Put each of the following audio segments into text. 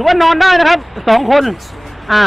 ถือว่านอนได้นะครับสองคน อ่า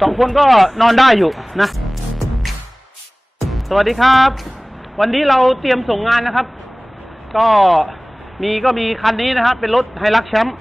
สองคนก็นอนได้อยู่นะ สวัสดีครับ วันนี้เราเตรียมส่งงานนะครับ ก็มีก็มีคันนี้นะครับ เป็นรถไฮรักแชมป์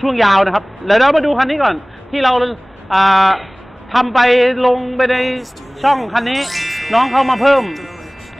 ช่วงยาวนะครับ แล้วเรามาดูคันนี้ก่อน ที่เราอ่าทำไปลงไปในช่องคันนี้ น้องเขามาเพิ่ม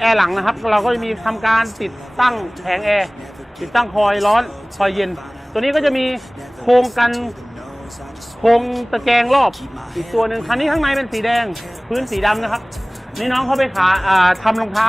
แอร์หลังนะครับ เราก็จะมีทำการติดตั้งแผงแอร์ติดตั้งคอยร้อนคอยเย็น ตัวนี้ก็จะมี โครงกันโครงตะแกรงรอบอีกตัวหนึ่งคันนี้ข้างในเป็นสีแดงพื้นสีดำนะครับ นี่น้องเขาไปขาอ่าทำรองเท้า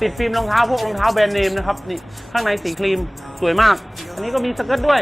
ติดฟิล์มรองเท้าพวกรองเท้าแบรนด์เนมนะครับนี่ข้างในสีครีมสวยมาก อันนี้ก็มีสเกิร์ตด้วย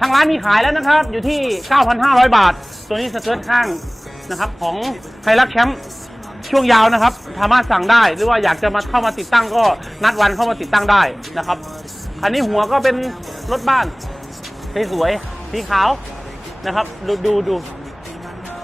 ทางร้านมีขายแล้วนะครับ อยู่ที่ 9,500 บาท ตัวนี้สเกิร์ตข้างนะครับของไฮรักแชมป์ช่วงยาวนะครับสามารถสั่งได้หรือว่าอยากจะมาเข้ามาติดตั้งก็นัดวันเข้ามาติดตั้งได้นะครับ อันนี้หัวก็เป็นรถบ้านสวยๆ สีขาวนะครับดูดูดู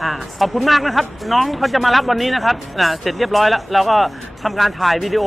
อ่าขอบคุณมากนะครับ น้องเขาจะมารับวันนี้นะครับอ่าเสร็จเรียบร้อยแล้วเราก็ทำการถ่ายวิดีโอ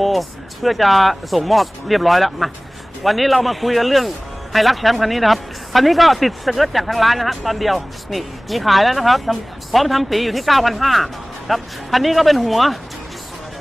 เพื่อจะส่งมอบเรียบร้อยแล้วมาวันนี้เรามาคุยกันเรื่องไฮรักแชมป์คันนี้นะครับคันนี้ก็ติดสเกิร์ตจากทางร้านนะฮะตอนเดียวนี่มีขายแล้วนะครับพร้อมทำสีอยู่ที่ 9,500ครับคันนี้ก็เป็นหัว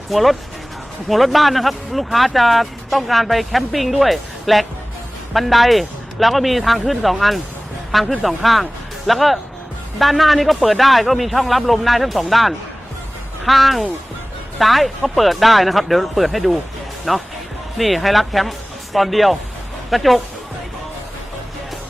หัวรถหัวรถบ้านนะครับ ลูกค้าจะต้องการไปแคมปิ้งด้วยแหลกบันได แล้วก็มีทางขึ้น 2 อัน ทางขึ้นสองข้าง แล้วก็ด้านหน้านี่ก็เปิดได้ก็มีช่องรับลมได้ทั้งสองด้าน ข้างซ้ายก็เปิดได้นะครับ เดี๋ยวเปิดให้ดูเนาะนี่ไฮรักแคมป์ตอนเดียว กระจก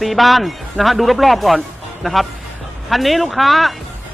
สีบานนะฮะดูรอบๆก่อนนะครับคันนี้ลูกค้า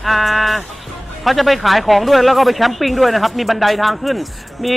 อ่าเขาจะไปขายของด้วยแล้วก็ไปแคมปิ้งด้วยนะครับ มีบันไดทางขึ้น มี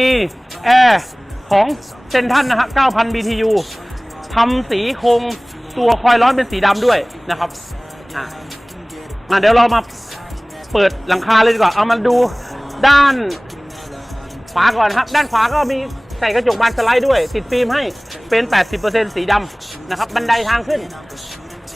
แอร์ของเซนทันนะฮะ9,000 BTU ทำสีโครง ตัวคอยร้อนเป็นสีดำด้วยนะครับอะอะเดี๋ยวเรามาเปิดหลังคาเลยดีกว่า เอามาดูด้านขวาก่อนครับ ด้านขวาก็มีใส่กระจกบานสไลด์ด้วย ติดฟิล์มให้เป็น 80%สีดำนะครับ บันไดทางขึ้น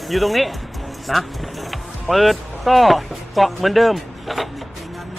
อยู่ตรงนี้นะเปิดก็เกาะเหมือนเดิม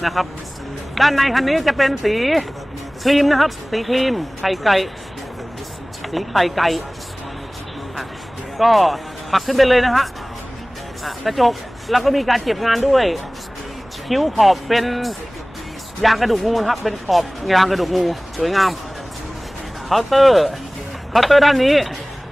นะครับ ด้านในคันนี้จะเป็นสีครีมนะครับ สีครีมไข่ไก่ สีไข่ไก่ อะก็ผลักขึ้นไปเลยนะฮะอะกระจกแล้วก็มีการเจ็บงานด้วย คิ้วขอบเป็นยางกระดูกงูครับ เป็นขอบยางกระดูกงูสวยงามเคาน์เตอร์เคาน์เตอร์ด้านนี้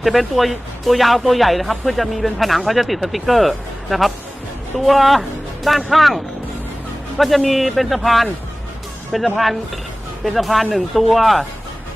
จะเป็นตัวตัวยาวตัวใหญ่นะครับ เพื่อจะมีเป็นผนังเขาจะติดสติกเกอร์นะครับ ตัวด้านข้าง ก็จะมีเป็นสะพาน เป็นสะพานเป็นสะพานหนึ่งตัว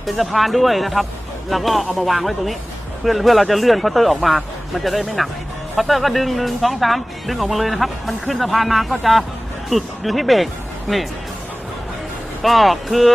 เป็นสะพานด้วยนะครับ แล้วก็เอามาวางไว้ตรงนี้ เพื่อเพื่อเราจะเลื่อนเคาน์เตอร์ออกมา มันจะได้ไม่หนักเคาน์เตอร์ก็ดึงหนึ่งสองสามดึงออกมาเลยนะครับ มันขึ้นสะพานมาก็จะสุดอยู่ที่เบรกนี่ ก็คือ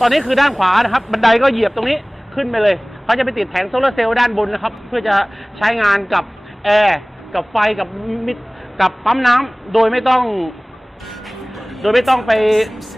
ตอนนี้คือด้านขวานะครับ บันไดก็เหยียบตรงนี้ขึ้นไปเลยเขาจะไปติดแผงโซลาร์เซลล์ด้านบนนะครับ เพื่อจะใช้งานกับแอร์กับไฟกับมิดกับปั๊มน้ำโดยไม่ต้อง โดยไม่ต้องไป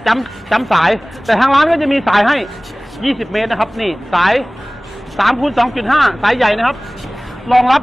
จำจำสาย แต่ทางร้านก็จะมีสายให้ 20 เมตรนะครับ นี่สาย 3คูณ2.5 สายใหญ่นะครับ รองรับ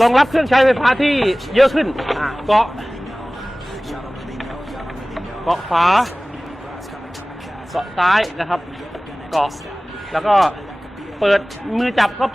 รองรับเครื่องใช้ไฟฟ้าที่เยอะขึ้น อ่าเกาะเกาะขวาเกาะซ้ายนะครับ เกาะ แล้วก็เปิดมือจับก็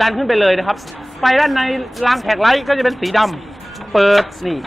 ดันขึ้นไปเลยนะครับ ไฟด้านในรางแท็กไลท์ก็จะเป็นสีดำ เปิดนี่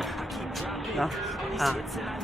นะ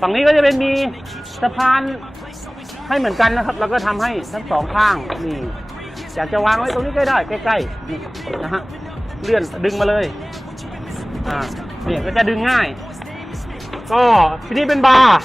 ฝั่งนี้ก็จะเป็นมีสะพานให้เหมือนกันนะครับ แล้วก็ทำให้ทั้งสองข้างนี่อยากจะวางไว้ตรงนี้ก็ได้ใกล้ๆนี่นะฮะเลื่อนดึงมาเลยอ่าเนี่ยก็จะดึงง่าย ก็ที่นี่เป็นบาร์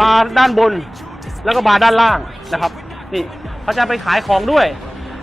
บาร์ด้านบน แล้วก็บาร์ด้านล่างนะครับ นี่เขาจะไปขายของด้วย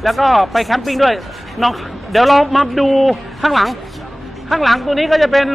แล้วก็ไปแคมปิ้งด้วยน้องเดี๋ยวเรามาดูข้างหลัง ข้างหลังตัวนี้ก็จะเป็น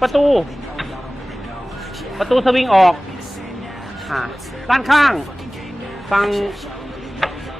ประตู ประตูสวิงออกอด้านข้างฝั่ง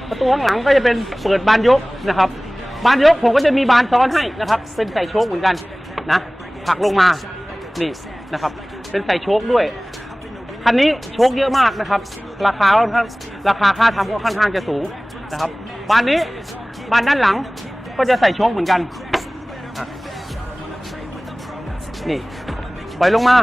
ประตูข้างหลังก็จะเป็นเปิดบานยกนะครับ บานยกผมก็จะมีบานซ้อนให้นะครับ เป็นใส่โชคเหมือนกันนะผลักลงมานี่นะครับ เป็นใส่โชคด้วยคันนี้โชคเยอะมากนะครับ ราคาค่อนข้างราคาค่าทำก็ค่อนข้างจะสูงนะครับ บานนี้บานด้านหลังก็จะใส่โชคเหมือนกันนี่ปล่อยลงมา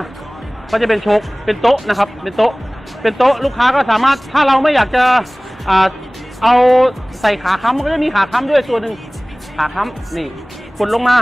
ก็จะเป็นโชคเป็นโต๊ะนะครับ เป็นโต๊ะ เป็นโต๊ะลูกค้าก็สามารถถ้าเราไม่อยากจะอเอาใส่ขาค้ำมันก็จะมีขาค้ำด้วยตัวหนึ่งขาค้ำนี่กดลงมา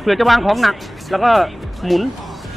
เผื่อจะวางของหนัก แล้วก็หมุน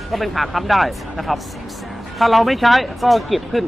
ก็เป็นขาค้ำได้นะครับ ถ้าเราไม่ใช้ก็เก็บขึ้น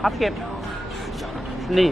พับเก็บนี่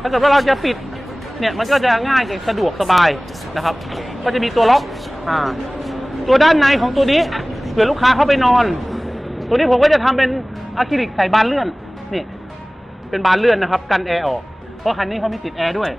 ถ้าเกิดว่าเราจะปิดเนี่ยมันก็จะง่ายจะสะดวกสบายนะครับ ก็จะมีตัวล็อกอ่าตัวด้านในของตัวนี้ เผื่อลูกค้าเข้าไปนอน ตัวนี้ผมก็จะทำเป็นอะคริลิกใส่บานเลื่อนนี่เป็นบานเลื่อนนะครับ กันแอร์ออก เพราะคันนี้เขามีติดแอร์ด้วย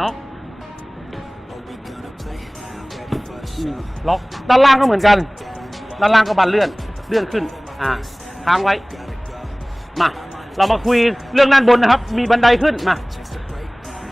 ล็อกล็อกด้านล่างก็เหมือนกัน ด้านล่างก็บานเลื่อนเลื่อนขึ้น อ่าค้างไว้ มา เรามาคุยเรื่องด้านบนนะครับ มีบันไดขึ้นมา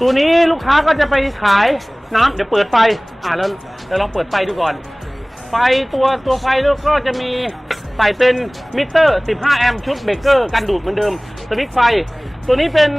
ตัวนี้ลูกค้าก็จะไปขาย น้ำเดี๋ยวเปิดไฟ อ่าแล้วเดี๋ยวลองเปิดไฟดูก่อน ไฟตัวตัวไฟก็จะมีใส่เป็นมิเตอร์ 15 แอมป์ชุดเบรกเกอร์กันดูดเหมือนเดิม สวิตช์ไฟ ตัวนี้เป็น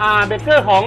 อ่าเบรกเกอร์ของ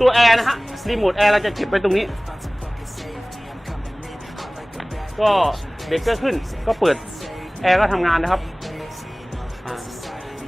ตัวแอร์นะฮะ รีโมทแอร์เราจะเก็บไปตรงนี้ ก็เบรกเกอร์ขึ้นก็เปิดแอร์ก็ทำงานนะครับอ่า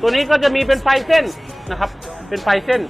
ตัวนี้ก็จะมีเป็นไฟเส้นนะครับ เป็นไฟเส้น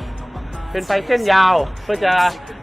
เป็นไฟเส้นยาวเพื่อจะ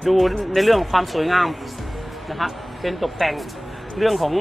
ดูในเรื่องของความสวยงามนะฮะเป็นตกแต่งเรื่องของ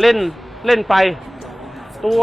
เล่นเล่นไฟตัว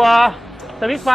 สวิตช์ไฟ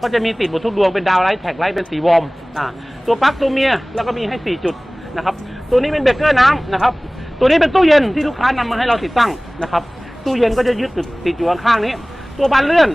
ก็จะมีติดหมดทุกดวงเป็นดาวไลท์แท็กไลท์เป็นสีวอร์มอ่าตัวปลั๊กตัวเมียแล้วก็มีให้ 4 จุดนะครับตัวนี้เป็นเบรกเกอร์น้ำนะครับตัวนี้เป็นตู้เย็นที่ลูกค้านำมาให้เราติดตั้งนะครับตู้เย็นก็จะยึดติดติดอยู่ข้างๆนี้ ตัวบานเลื่อน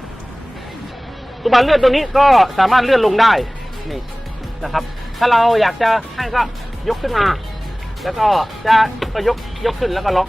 ตัวบานเลื่อนตัวนี้ก็สามารถเลื่อนลงได้นี่นะครับ ถ้าเราอยากจะให้ก็ ยกขึ้นมา แล้วก็จะก็ยกยกขึ้นแล้วก็ล็อก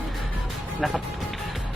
นะครับ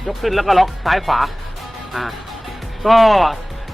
ยกขึ้นแล้วก็ล็อกซ้ายขวาอ่าก็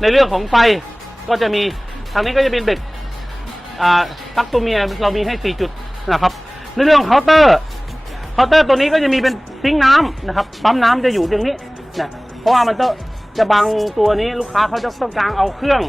ในเรื่องของไฟก็จะมีทางนี้ก็จะเป็นเบ็ดอ่าปลั๊กตัวเมียเรามีให้ 4 จุดนะครับ ในเรื่องเคาน์เตอร์เคาน์เตอร์ตัวนี้ก็จะมีเป็นซิงค์น้ำนะครับปั๊มน้ำจะอยู่ตรงนี้นะเพราะว่ามันจะจะบังตัวนี้ลูกค้าเขาจะต้องการเอาเครื่อง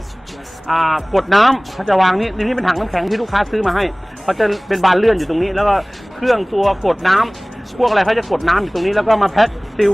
อ่ากดน้ำเขาจะวางนี่นี่เป็นถังน้ำแข็งที่ลูกค้าซื้อมาให้ เขาจะเป็นบานเลื่อนอยู่ตรงนี้ แล้วก็เครื่องตัวกดน้ำพวกอะไรเขาจะกดน้ำอยู่ตรงนี้ แล้วก็มาแพ็คซิล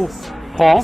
ของ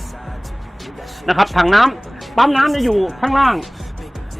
นะครับถังน้ำปั๊มน้ำจะอยู่ข้างล่าง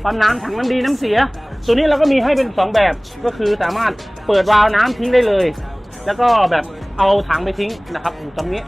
ปั๊มน้ำถังน้ำดีน้ำเสีย ตัวนี้เราก็มีให้เป็น 2 แบบก็คือสามารถเปิดวาล์วน้ำทิ้งได้เลย แล้วก็แบบเอาถังไปทิ้งนะครับอยู่ตรงนี้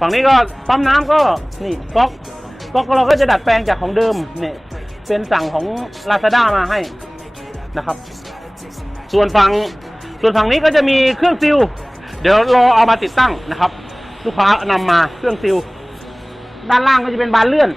ฝั่งนี้ก็ปั๊มน้ำก็นี่ก๊อกก๊อกเราก็จะดัดแปลงจากของเดิมเนี่ยเป็นสั่งของ Lazada มาให้นะครับ ส่วนฝั่งส่วนฝั่งนี้ก็จะมีเครื่องซิล เดี๋ยวรอเอามาติดตั้งนะครับ ลูกค้านำมาเครื่องซิล ด้านล่างก็จะเป็นบานเลื่อน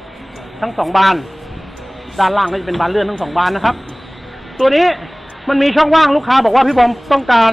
ทั้งสองบาน ด้านล่างก็จะเป็นบานเลื่อนทั้งสองบานนะครับ ตัวนี้มันมีช่องว่างลูกค้าบอกว่าพี่บอมต้องการ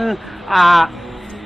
อ่า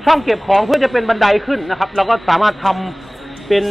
ช่องเก็บของเพื่อจะเป็นบันไดขึ้นนะครับเราก็สามารถทำเป็น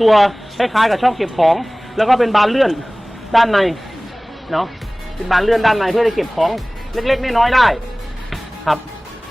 ตัวคล้ายๆกับช่องเก็บของ แล้วก็เป็นบานเลื่อนด้านในเนาะเป็นบานเลื่อนด้านในเพื่อจะเก็บของ เล็กๆน้อยๆได้ครับ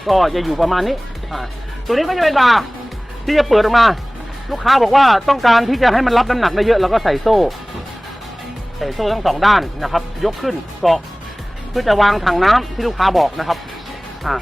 ก็จะอยู่ประมาณนี้อ่าตัวนี้ก็จะเป็นบาร์ที่จะเปิดออกมา ลูกค้าบอกว่าต้องการที่จะให้มันรับน้ำหนักได้เยอะเราก็ใส่โซ่ ใส่โซ่ทั้งสองด้านนะครับ ยกขึ้นเกาะเพื่อจะวางถังน้ำที่ลูกค้าบอกนะครับอ่า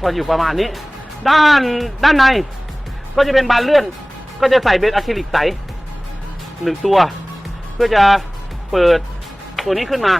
ก็อยู่ประมาณนี้ ด้านด้านในก็จะเป็นบานเลื่อน ก็จะใส่เป็นอะคริลิกใสหนึ่งตัว เพื่อจะเปิดตัวนี้ขึ้นมา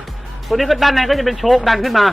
ตัวนี้ก็ด้านในก็จะเป็นโชคดันขึ้นมา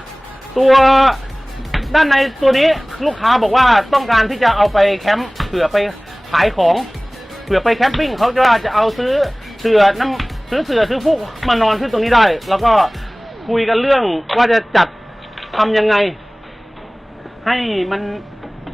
ตัวด้านในตัวนี้ลูกค้าบอกว่าต้องการที่จะเอาไปแคมป์เผื่อไปขายของเผื่อไปแคมปิ้งเขาจะจะเอาซื้อเสือน้ำซื้อเสือซื้อฟูกมานอนขึ้นตรงนี้ได้ แล้วก็คุยกันเรื่องว่าจะจัดทำยังไง ให้มัน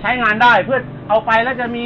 ใช้งานได้เพื่อเอาไปแล้วจะมี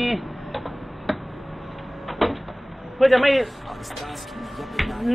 เพื่อจะไม่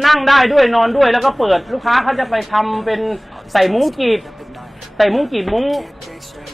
นั่งได้ด้วยนอนด้วยแล้วก็เปิดลูกค้าเขาจะไปทำเป็นใส่มุ้งกีบใส่มุ้งกีบมุ้ง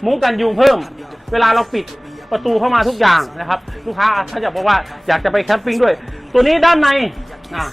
มุ้งกันยุงเพิ่ม เวลาเราปิดประตูเข้ามาทุกอย่างนะครับ ลูกค้าเขาจะบอกว่าอยากจะไปแคมปิ้งด้วย ตัวนี้ด้านในอ่า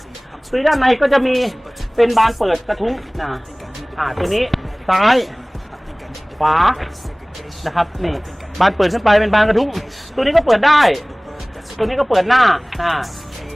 ตัวด้านในก็จะมีเป็นบานเปิดกระทุ้งนะอ่าตัวนี้ซ้ายขวานะครับนี่บานเปิดขึ้นไปเป็นบานกระทุ้งตัวนี้ก็เปิดได้ ตัวนี้ก็เปิดหน้าอ่า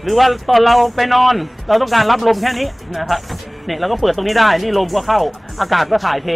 หรือว่าตอนเราไปนอน เราต้องการรับลมแค่นี้นะครับเนี่ยเราก็เปิดตรงนี้ได้นี่ลมก็เข้าอากาศก็ถ่ายเท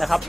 นะครับ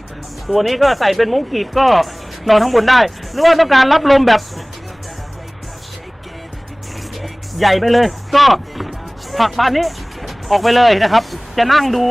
ตัวนี้ก็ใส่เป็นมุ้งกีบก็นอนข้างบนได้ หรือว่าต้องการรับลมแบบ ใหญ่ไปเลย ก็ผักบานนี้ออกไปเลยนะครับ จะนั่งดู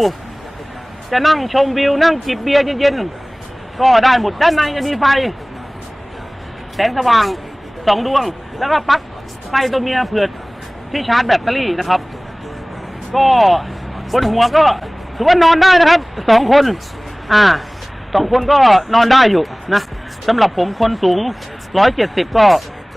จะนั่งชมวิวนั่งจิบเบียร์เย็นๆก็ได้หมดด้านในจะมีไฟ แสงสว่างสองดวง แล้วก็ปลั๊กไฟตัวเมียเผื่อ ที่ชาร์จแบตเตอรี่นะครับ ก็บนหัวก็ถือว่านอนได้นะครับสองคน อ่าสองคนก็นอนได้อยู่นะสำหรับผมคนสูงร้อยเจ็ดสิบก็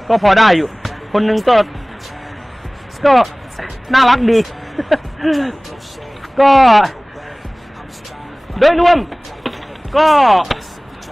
ก็พอได้อยู่ คนหนึ่งก็ ก็น่ารักดี ก็ โดยรวม ก็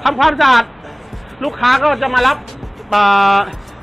ทำความสะอาดลูกค้าก็จะมารับอ่า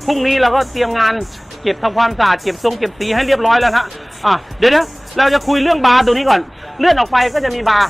พรุ่งนี้เราก็เตรียมงาน เก็บทำความสะอาดเก็บทรงเก็บสีให้เรียบร้อยแล้วนะอะเดี๋ยวนะเราจะคุยเรื่องบาร์ตัวนี้ก่อน เลื่อนออกไปก็จะมีบาร์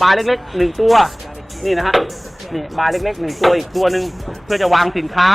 บาร์เล็กๆหนึ่งตัวนี่นะฮะนี่บาร์เล็กๆหนึ่งตัวอีกตัวหนึ่งเพื่อจะวางสินค้า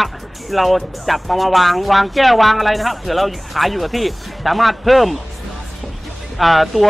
เราจับมามาวางวางแก้ววางอะไรนะครับเผื่อเราขายอยู่กับที่สามารถเพิ่มตัว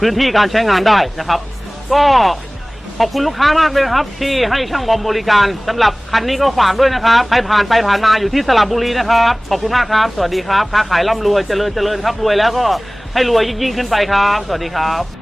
พื้นที่การใช้งานได้นะครับ ก็ ขอบคุณลูกค้ามากเลยนะครับ ที่ให้ช่างบอมบริการสำหรับคันนี้ก็ฝากด้วยนะครับ ใครผ่านไปผ่านมาอยู่ที่สระบุรีนะครับ ขอบคุณมากครับ สวัสดีครับ ค้าขายร่ำรวยเจริญเจริญครับ รวยแล้วก็ให้รวยยิ่งยิ่งขึ้นไปครับ สวัสดีครับ